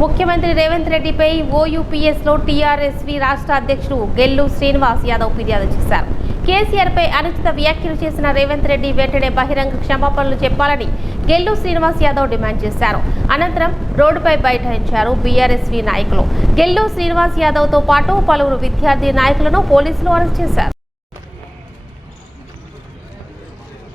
ముఖ్యమంత్రి రేవంత్ రెడ్డిపై ఓయూపీఎస్లో టీఆర్ఎస్వి రాష్ట్ర అధ్యక్షుడు గెల్లు శ్రీనివాస్ యాదవ్ ఫిర్యాదు చేశారు. కేసీఆర్పై అనుచిత వ్యాఖ్యలు చేసిన రేవంత్ రెడ్డి వెంటనే బహిరంగ క్షమాపణలు చెప్పాలని గెల్లు శ్రీనివాస్ యాదవ్ డిమాండ్ చేశారు. అనంతరం రోడ్డుపై బైఠాయించారు బీఆర్ఎస్వి నాయకులు. గెల్లు శ్రీనివాస్ యాదవ్తో పాటు పలువురు విద్యార్థి నాయకులను పోలీసులు అరెస్ట్ చేశారు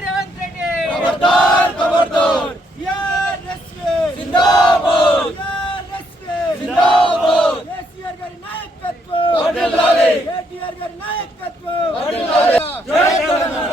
రేవంత్ రెడ్డి ఖబర్దార్ ఖబర్దార్ టిఆర్ఎస్వి జిందాబాద్ టిఆర్ఎస్వి జిందాబాద్ కేసీఆర్ గారి నాయకత్వం వర్ధిల్లాలి కేటీఆర్ గారి నాయకత్వం వర్ధిల్లాలి జై తెలంగాణ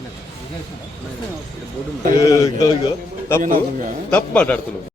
తప్పు తప్పు మాట్లాడుతున్నావు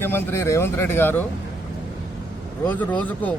ముఖ్యమంత్రి రేవంత్ రెడ్డి గారు రోజు రోజుకు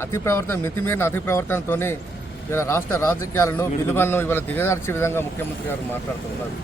అతి ప్రవర్తన మితిమీరిన అతి ప్రవర్తనతో ఇలా రాష్ట్ర రాజకీయాలను విలువలను ఇవాళ దిగజార్చే విధంగా ముఖ్యమంత్రి గారు మాట్లాడుతున్నారు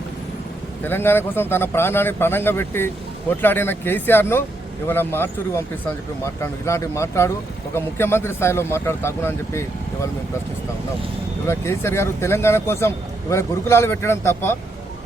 తెలంగాణ కోసం తన ప్రాణాన్ని ప్రాణంగా పెట్టి కొట్లాడిన కేసీఆర్ను ఇవాళ మార్చూరి పంపిస్తామని చెప్పి మాట్లాడు ఇలాంటి మాట్లాడు ఒక ముఖ్యమంత్రి స్థాయిలో మాట్లాడు తగునని చెప్పి ఇవాళ మేము ప్రశ్నిస్తా ఉన్నాం. ఇవాళ కేసీఆర్ గారు తెలంగాణ కోసం ఇవాళ గురుకులాలు పెట్టడం తప్ప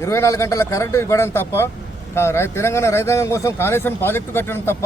ఇరవై నాలుగు గంటల కరెంటు ఇవ్వడం తప్ప తెలంగాణ రైతాంగం కోసం కాళేశ్వరం ప్రాజెక్టు కట్టడం తప్ప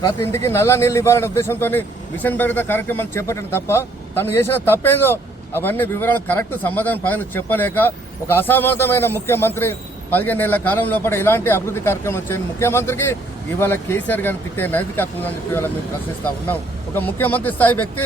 ప్రతి ఇంటికి నల్ల నీళ్ళు ఇవ్వాలనే ఉద్దేశంతో మిషన్ భగీరథ కార్యక్రమాలు చేపట్టడం తప్ప తను చేసిన తప్పేందో అవన్నీ వివరాలు కరెక్ట్ సమాధానం పైన చెప్పలేక ఒక అసమర్థమైన ముఖ్యమంత్రి పదిహేను నెలల కాలం లోపల ఇలాంటి అభివృద్ధి కార్యక్రమాలు చేయని ముఖ్యమంత్రికి ఇవాళ కేసీఆర్ గారిని తిట్టే నైతిక హక్కు ఉందని చెప్పి ఇవాళ మేము ప్రశ్నిస్తూ ఉన్నాం. ఒక ముఖ్యమంత్రి స్థాయి వ్యక్తి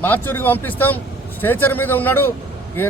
మార్చూరికి పంపిస్తాం స్టేచర్ మీద ఉన్నాడు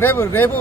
రేపు రేపు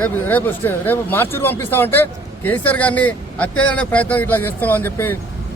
రేపు రేపు రేపు మార్చూరు పంపిస్తామంటే కేసీఆర్ గారిని అత్యధిక ప్రయత్నం ఇట్లా చేస్తున్నాం అని చెప్పి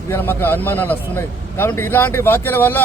ఇవాళ మాకు అనుమానాలు వస్తున్నాయి. కాబట్టి ఇలాంటి వ్యాఖ్యల వల్ల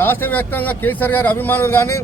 రాష్ట్ర వ్యాప్తంగా కేసీఆర్ గారి అభిమానులు కానీ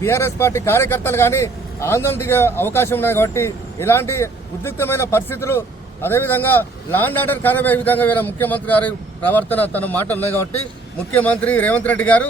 బీఆర్ఎస్ పార్టీ కార్యకర్తలు కానీ ఆందోళన దిగే అవకాశం ఉన్నది కాబట్టి ఇలాంటి ఉద్రిక్తమైన పరిస్థితులు అదేవిధంగా లాండ్ ఆర్డర్ ఖరాబ్ విధంగా వీళ్ళ ముఖ్యమంత్రి గారి ప్రవర్తన తన మాటలు ఉన్నాయి కాబట్టి ముఖ్యమంత్రి రేవంత్ రెడ్డి గారు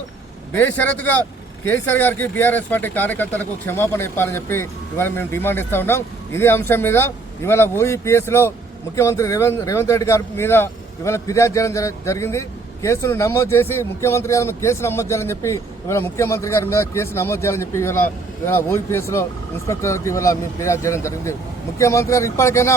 బేషరతుగా కేసీఆర్ గారికి బీఆర్ఎస్ పార్టీ కార్యకర్తలకు క్షమాపణ చెప్పాలని చెప్పి ఇవాళ మేము డిమాండ్ ఇస్తా ఉన్నాం. ఇదే అంశం మీద ఇవాళ ఓఈపీఎస్లో ముఖ్యమంత్రి రేవంత్ రేవంత్ రెడ్డి గారి మీద ఇవాళ ఫిర్యాదు చేయడం జరిగింది. కేసును నమోదు చేసి ముఖ్యమంత్రి గారి మీద కేసు నమోదు చేయాలని చెప్పి ఇవాళ ముఖ్యమంత్రి గారి మీద కేసు నమోదు చేయాలని చెప్పి ఇవాళ ఇవాళ ఓఈపీఎస్లో ఇన్స్పెక్టర్ ఇవాళ మేము ఫిర్యాదు చేయడం జరిగింది. ముఖ్యమంత్రి గారు ఇప్పటికైనా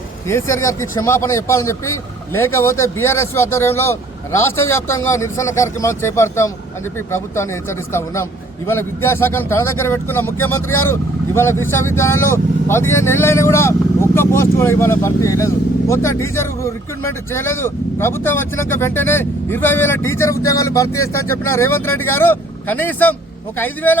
కేసీఆర్ గారికి క్షమాపణ చెప్పాలని చెప్పి లేకపోతే బీఆర్ఎస్ ఆధ్వర్యంలో రాష్ట్ర వ్యాప్తంగా నిరసన కార్యక్రమాలు చేపడతాం అని చెప్పి ప్రభుత్వాన్ని హెచ్చరిస్తూ ఉన్నాం. ఇవాళ విద్యాశాఖను తన దగ్గర పెట్టుకున్న ముఖ్యమంత్రి గారు ఇవాళ విశ్వవిద్యాలయంలో పదిహేను నెలలైనా కూడా ఒక్క పోస్ట్ కూడా ఇవాళ భర్తీ చేయలేదు. కొత్త టీచర్ రిక్రూట్మెంట్ చేయలేదు. ప్రభుత్వం వచ్చినాక వెంటనే ఇరవై వేల టీచర్ ఉద్యోగాలు భర్తీ చేస్తా చెప్పిన రేవంత్ రెడ్డి గారు కనీసం ఒక ఐదు వేల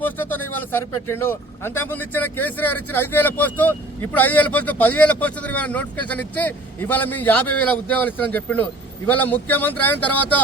పోస్టులతో ఇవాళ సరిపెట్టిండు. అంతకుముందు ఇచ్చిన కేసీఆర్ ఇచ్చిన ఐదు వేల పోస్టు ఇప్పుడు ఐదు వేల పోస్టు పదివేల పోస్టుతో ఇవాళ నోటిఫికేషన్ ఇచ్చి ఇవాళ మేము యాభై వేల ఉద్యోగాలు ఇస్తామని చెప్పిండు. ఇవాళ ముఖ్యమంత్రి అయిన తర్వాత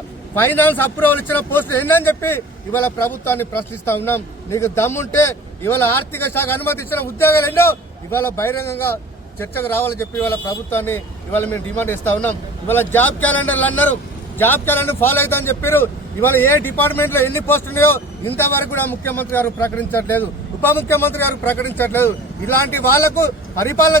ఫైనాన్స్ అప్రూవల్ ఇచ్చిన పోస్టులు ఏందని చెప్పి ఇవాళ ప్రభుత్వాన్ని ప్రశ్నిస్తా ఉన్నాం. నీకు దమ్ముంటే ఇవాళ ఆర్థిక శాఖ అనుమతి ఇచ్చిన ఉద్యోగాలు ఎన్నో ఇవాళ బహిరంగంగా చర్చకు రావాలని చెప్పి ఇవాళ ప్రభుత్వాన్ని ఇవాళ మేము డిమాండ్ ఇస్తా ఉన్నాం. ఇవాళ జాబ్ క్యాలెండర్లు అన్నారు. జాబ్ క్యాలెండర్ ఫాలో అవుతామని చెప్పారు. ఇవాళ ఏ డిపార్ట్మెంట్లో ఎన్ని పోస్టులు ఉన్నాయో ఇంతవరకు కూడా ముఖ్యమంత్రి గారు ప్రకటించట్లేదు. ఉప ముఖ్యమంత్రి గారు ప్రకటించట్లేదు. ఇలాంటి వాళ్ళకు పరిపాలన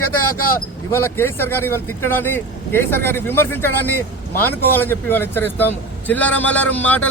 చేతగాక ఇవాళ కేసీఆర్ గారు ఇవాళ తిట్టడాన్ని కేసీఆర్ గారిని విమర్శించడాన్ని మానుకోవాలని చెప్పి ఇవాళ హెచ్చరిస్తాం. చిల్లర మల్లర మాటలు